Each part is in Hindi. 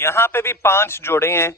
यहाँ पे भी पाँच जोड़े हैं।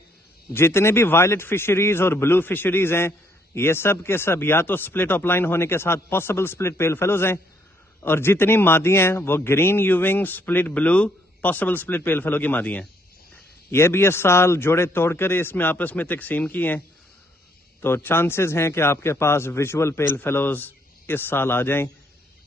जितने भी वायलेट फिशरीज और ब्लू फिशरीज हैं, ये सब के सब या तो स्प्लिट ऑपलाइन होने के साथ पॉसिबल स्प्लिट पेल फेलोज हैं। और जितनी मादी हैं, वो green euwing split blue possible split pale fallow की मादी हैं। ये भी इस साल जोड़े तोड़कर इसमें आपस में तकसीम की हैं। तो चांसेस हैं कि आपके पास विजुअल पेल फेलोज इस साल आ जाएँ।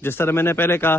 जिस तरह मैंने पहले कहा,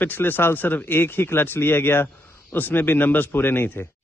पिछले साल सिर्फ़ एक ही क्लच लिया गया, उसमें भी नंबर्स पूरे नहीं थे।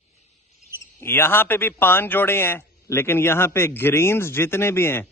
यहाँ पे भी पाँच जोड़े हैं, लेकिन यहाँ पे ग्रीन्स जितने भी हैं,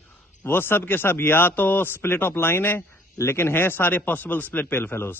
वो सब के सब या तो स्प्लिट ऑफ़ लाइन है, लेकिन है सारे पॉसिबल स्प्लिट पेल फेलोज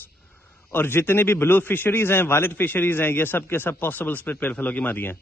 और जितने भी ब्लू फिशरीज हैं वायलेट फिशरीज हैं, ये सब के सब पॉसिबल स्प्लिट पेल फेलो की मादी हैं.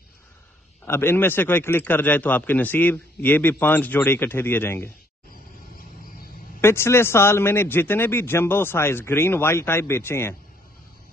अब इनमें से कोई क्लिक कर जाए तो आपके नसीब, ये भी पाँच जोड़े इकट्ठे दिए जाएँगे. पिछले साल मैंने जितने भी jumbo size green wild type बेचे हैं,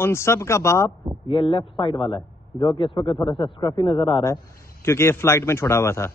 उन सब का बाप ये लेफ़्ट साइड वाला है. जो कि इस वक्त थोड़ा सा स्क्रफी नज़र आ रहा है, क्योंकि ये फ़्लाइट में छोड़ा हुआ था।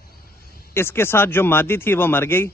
इसके साथ जो मादी थी, वो मर गई।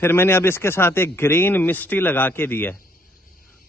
फिर मैंने अब इसके साथ एक ग्रीन मिस्टी लगा के दी है।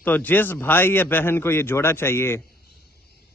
तो जिस भाई या बहन को ये जोड़ा चाहिए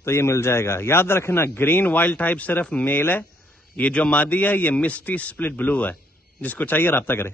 तो ये मिल जाएगा। याद रखना ग्रीन वाइल्ड टाइप सिर्फ़ मेल है। ये जो मादी है, ये मिस्टी स्प्लिट ब्लू है। जिसको चाहिए रहा करे।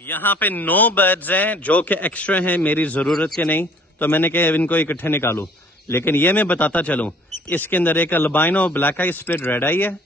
यहाँ पे नो बर्ड्स हैं, जो कि एक्स्ट्रा हैं, मेरी ज़रूरत के नहीं। तो मैंने कहा, इनको इकट्ठे निकालू। लेकिन ये मैं बताता चलूँ, इसके अंदर एक albino black eye split red eye है।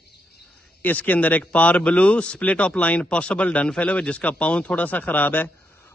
इसके अंदर एक parblue split opaline possible dun fallow है, जिसका पाउंड थोड़ा सा खराब है।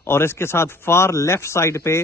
और इसके साथ फार लेफ़्ट साइड पे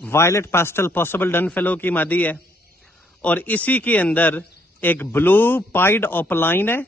violet pastel possible dun fallow की मादी है। और इसी के अंदर एक ब्लू पाइड ऑपलाइन है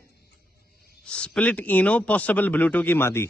स्प्लिट इनो पॉसिबल ब्लूटू की मादी।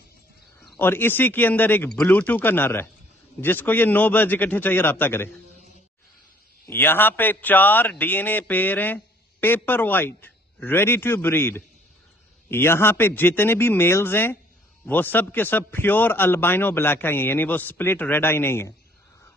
और इसी के अंदर एक ब्लूटू का नर है, जिसको ये नो बर्ज इकट्ठे चाहिए रहा करे। यहाँ पे चार डीएनए पेयर हैं। Pepper white ready to breed यहाँ पे जितने भी मेल्स हैं, वो सब के सब प्योर अल्बाइनो ब्लैक आई हैं, यानी वो स्प्लिट रेड आई नहीं है।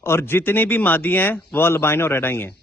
और जितने भी मादी हैं, वो अल्बाइनो रेड आई हैं।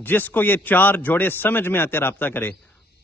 जिसको ये चार जोड़े समझ में आते रहा करे,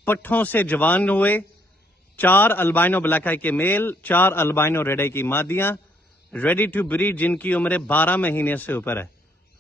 पट्ठों से जवान हुए, चार अल्बाइनो ब्लैक आई के मेल चार अल्बाइनो रेड की मादियाँ रेडी टू ब्रीड जिनकी उम्र बारह महीने से ऊपर है।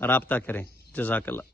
रबता करें। जजाकल्ला।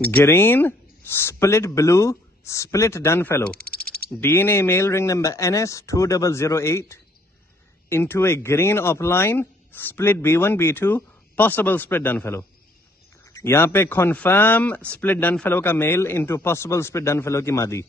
Green split blue split dun fallow DNA male ring number N S two double zero eight into a green opaline split B one B two possible split dun fallow यहाँ पे कॉन्फर्म स्प्लिट डन फेलो का male into possible split dun fallow की मादी.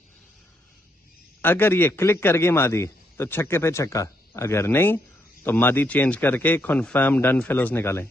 अगर ये क्लिक कर गई मादी तो छक्के पे छक्का. अगर नहीं तो मादी चेंज करके कन्फर्म डन फेलोज निकालें.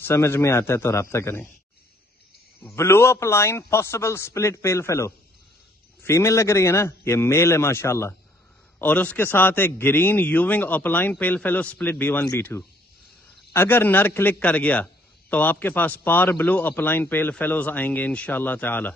समझ में आता है तो रहा करें. Blue opaline possible split pale fallow female लग रही है ना? ये मेल है, माशाल्लाह। और उसके साथ एक green euwing opaline pale fallow split B one B two अगर नर क्लिक कर गया तो आपके पास पार ब्लू अपलाइन पेल फेलोज आएँगे इनशाला ताला।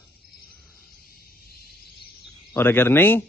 और अगर नहीं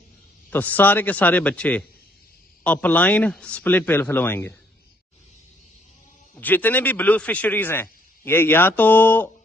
तो सारे के सारे बच्चे अपलाइन स्प्लिट पेल फेलो आएँगे। जितने भी ब्लू फिशरीज हैं, ये या तो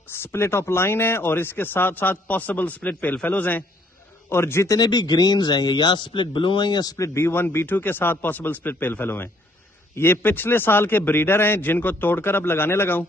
स्प्लिट ऑफ़ लाइन है और इसके साथ साथ पॉसिबल स्प्लिट पेल फेलोज हैं। और जितने भी ग्रीन्स हैं, ये या स्प्लिट ब्लू हैं या split B one B two के साथ पॉसिबल स्प्लिट पेल फेलो हैं। ये पिछले साल के ब्रीडर हैं, जिनको तोड़कर अब लगाने लगाऊँ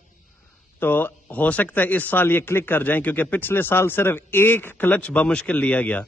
तो हो सकता है इस साल ये क्लिक कर जाएँ, क्योंकि पिछले साल सिर्फ़ एक क्लच बमुश्किल लिया गया।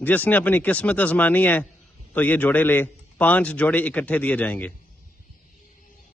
जिसने अपनी किस्मत आजमानी है तो ये जोड़े ले, पाँच जोड़े इकट्ठे दिए जाएँगे।